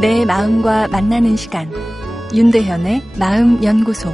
내 마음과 만나는 시간 윤대현의 마음연구소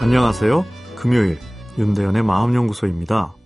안녕하세요. 금요일 윤대현의 마음연구소입니다.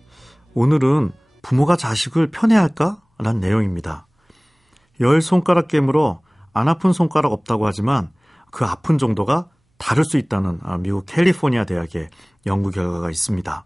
오늘은 부모가 자식을 편애할까? 란 내용입니다. 열 손가락 깨물어 안 아픈 손가락 없다고 하지만 그 아픈 정도가 다를 수 있다는 아, 미국 캘리포니아 대학의 연구 결과가 있습니다.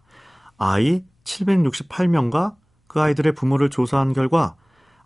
아이 768명과 그 아이들의 부모를 조사한 결과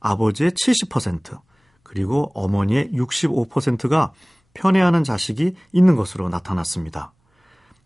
아버지의 70% 그리고 어머니의 65%가 편애하는 자식이 있는 것으로 나타났습니다.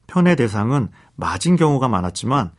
편애 대상은 맞은 경우가 많았지만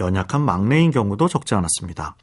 연약한 막내인 경우도 적지 않았습니다.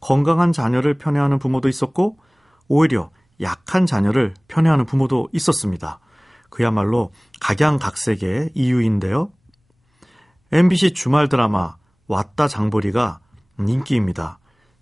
건강한 자녀를 편애하는 부모도 있었고 오히려 약한 자녀를 편애하는 부모도 있었습니다. 그야말로 각양각색의 이유인데요. MBC 주말 드라마 왔다 장보리가 인기입니다.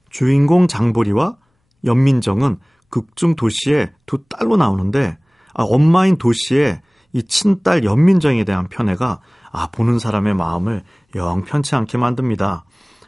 주인공 장보리와 연민정은 극중 도시의 두 딸로 나오는데 아, 엄마인 도시의 이 친딸 연민정에 대한 편애가 아, 보는 사람의 마음을 영 편치 않게 만듭니다.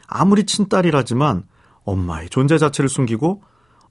아무리 친딸이라지만 엄마의 존재 자체를 숨기고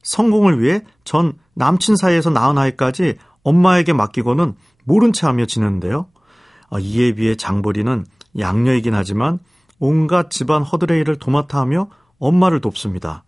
성공을 위해 전 남친 사이에서 낳은 아이까지 엄마에게 맡기고는 모른 채 하며 지내는데요. 아, 이에 비해 장보리는 양녀이긴 하지만 온갖 집안 허드레이를 도맡아 하며 엄마를 돕습니다.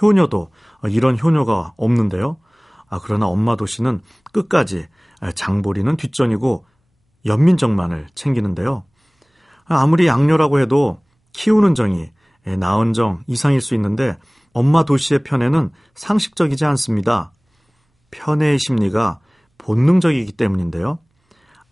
효녀도 이런 효녀가 없는데요. 아, 그러나 엄마 도시는 끝까지 장보리는 뒷전이고 연민정만을 챙기는데요. 아무리 양녀라고 해도 키우는 정이 낳은 정 이상일 수 있는데 엄마 도시의 편애는 상식적이지 않습니다. 편애의 심리가 본능적이기 때문인데요.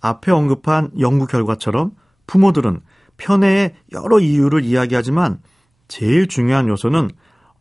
앞에 언급한 연구 결과처럼 부모들은 편애의 여러 이유를 이야기하지만 제일 중요한 요소는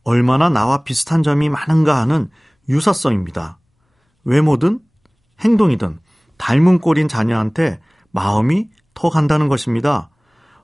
얼마나 나와 비슷한 점이 많은가 하는 유사성입니다. 외모든 행동이든 닮은 꼴인 자녀한테 마음이 더 간다는 것입니다.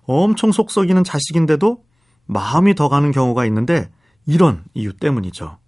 엄청 속 썩이는 자식인데도 마음이 더 가는 경우가 있는데 이런 이유 때문이죠.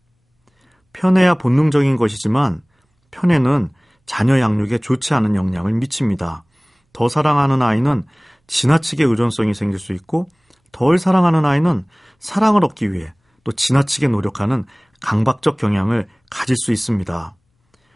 편애야 본능적인 것이지만 편애는 자녀 양육에 좋지 않은 영향을 미칩니다. 더 사랑하는 아이는 지나치게 의존성이 생길 수 있고 덜 사랑하는 아이는 사랑을 얻기 위해 또 지나치게 노력하는 강박적 경향을 가질 수 있습니다.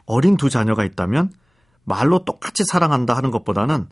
어린 두 자녀가 있다면 말로 똑같이 사랑한다 하는 것보다는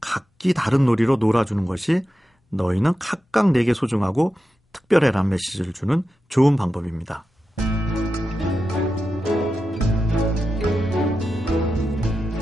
각기 다른 놀이로 놀아주는 것이 너희는 각각 내게 소중하고 특별해란 메시지를 주는 좋은 방법입니다.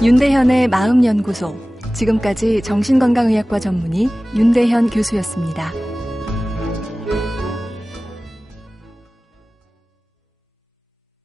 윤대현의 마음연구소. 지금까지 정신건강의학과 전문의 윤대현 교수였습니다.